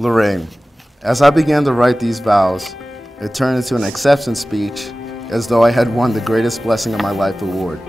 Lorraine, as I began to write these vows, it turned into an acceptance speech as though I had won the greatest blessing of my life award.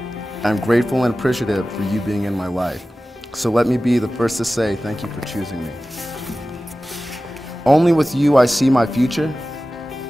I'm grateful and appreciative for you being in my life. So let me be the first to say thank you for choosing me. Only with you I see my future.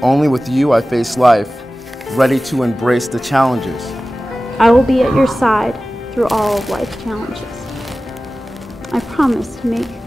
Only with you I face life, ready to embrace the challenges. I will be at your side through all of life's challenges. I promise to make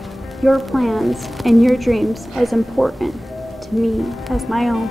your plans and your dreams as important to me as my own.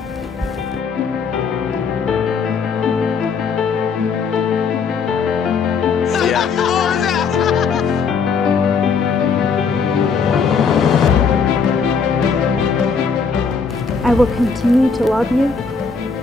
I will continue to love you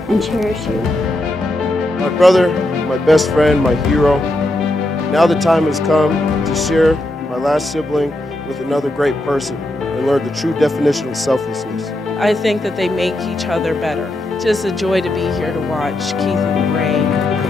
and cherish you. My brother, my best friend, my hero. Now the time has come to share my last sibling with another great person and learn the true definition of selflessness. I think that they make each other better. Just a joy to be here to watch Keith and Lorraine.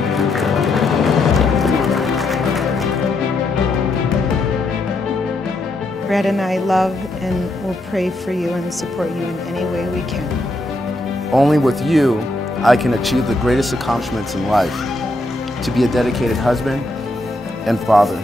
Brad and I love and will pray for you and support you in any way we can. Only with you I can achieve the greatest accomplishments in life to be a dedicated husband and father.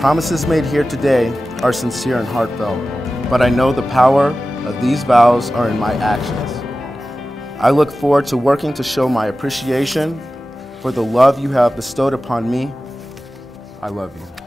Promises made here today are sincere and heartfelt, but I know the power of these vows are in my actions. I look forward to working to show my appreciation for the love you have bestowed upon me. I love you.